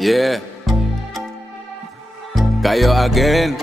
Yeah. Kajo again.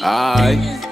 Aye.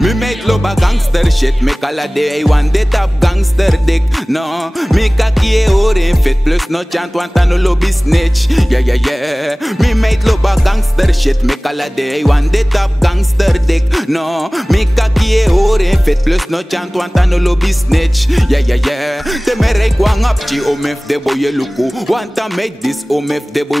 Me make love a gangster shit, me call a day one day top gangster dick. No, me kaki e oren fit plus no chant want no lobby snitch. Yeah yeah yeah. Me make love a gangster shit, me call a day one day top gangster dick. No, me kaki e oren fit plus no chant want no lobby snitch. Yeah yeah yeah. Te me reik wang up chi omef oh, de boy eh, e luku. Want to make this oh, omef de boy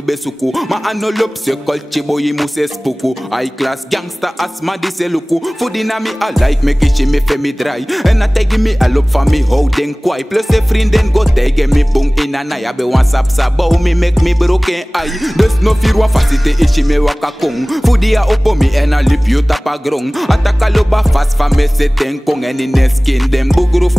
besuku. Ma ano lop se chi boy muse spuku. High class gangster asma di se eh, luku. Food me I like me kitchen me fe me dry. En a tegi me a look for me den kwai Plus a friend den go tegi me in a na Ya be wan sap sap me make me broken eye. Dus no fear wa fasite ishi me waka kong Foodie a opo me en a lip you tap a grong Ataka loba fast fa me se ten kong En in a skin dem bugroof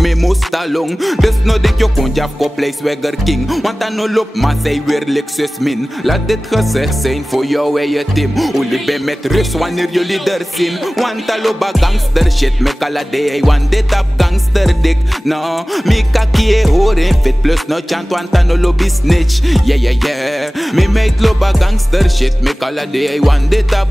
me musta long Dus no denk yo kon jaf ko place Wegger King. Want a no loop maar zij weer Lexus min Laat dit gezegd zijn voor jou en je team. Jullie ben met rust wanneer jullie er zien Want a loba gangster shit. Me call a day. One day top gangster dick. No, me kaki e eh, horen fit Plus no chant want a no lobby snitch. Yeah, yeah, yeah. Me make loba gangster shit. Me call a day one day top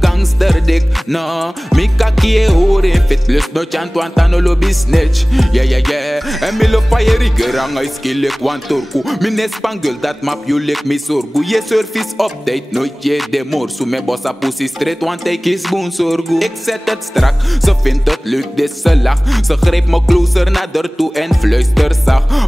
gangster dick. No, me kaki e horen fit Plus no chant want a no lobby snitch. Yeah, yeah, yeah. En me look fire gerang I skill ik want torku Me ne spangle dat map you lick me sorgu. Ye surface update nooit je de mor Su me bossa pussy straight want ik is boon sorgu. Zet het strak Ze vindt het leuk, dit ze lach Ze greep me closer haar toe en fluister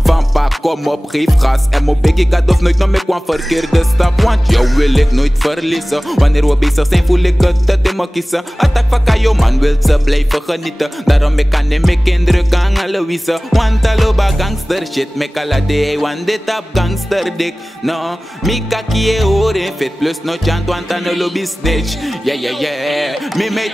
Van pa kom op, geef gas En mo ik had of nooit nog meer kwam verkeerde stap. Want jou wil ik nooit verliezen. Wanneer we bezig zijn voel ik het dat in me kiezen. Attack van Kayo man wil ze blijven genieten. Daarom ik kan hem ik indruk aan alle wiezen Want aloba gangster shit. Me call a day one day top gangster dick. No, mi kaki e horen fit. Plus no chant want an lobby snitch Yeah yeah yeah. Me make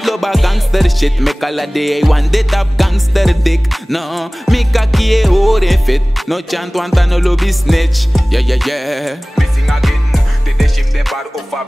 loba gangster shit. Me call a day one day top gangster dick. No, mi kaki e horen fit. No chant want an lobby snitch Yeah yeah yeah. Missing again. Bar of a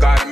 Car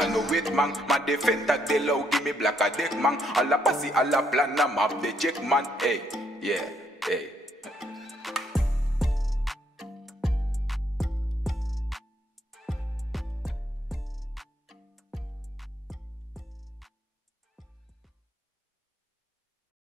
man No wait man, man de fit tak de low Give me black a dick man. Alla passy, alla plan, I'm up the check man. Hey, yeah, hey